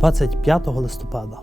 25 листопада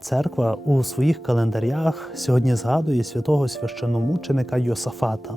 церква у своїх календарях сьогодні згадує святого священомученика Йосафата,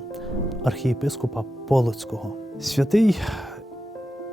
архієпископа Полоцького. Святий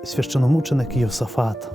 священомученик Йосафат,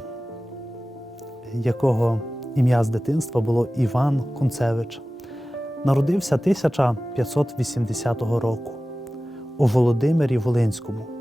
якого ім'я з дитинства було Іван Кунцевич, народився 1580 року у Володимирі Волинському.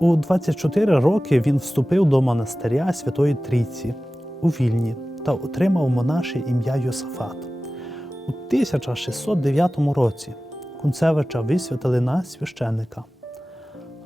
У 24 роки він вступив до монастиря Святої Трійці у Вільні та отримав монаше ім'я Йосафат. У 1609 році Кунцевича висвятили на священника.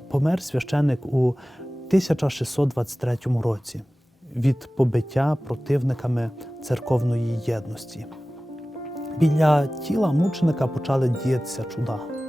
Помер священник у 1623 році від побиття противниками церковної єдності. Біля тіла мученика почали діятися чуда.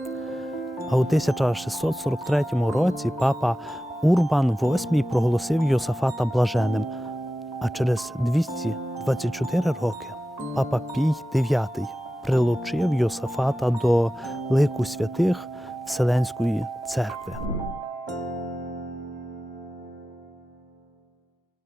А у 1643 році папа Урбан VIII проголосив Йосафата блаженним, а через 224 роки папа Пій IX прилучив Йосафата до лику святих Вселенської церкви.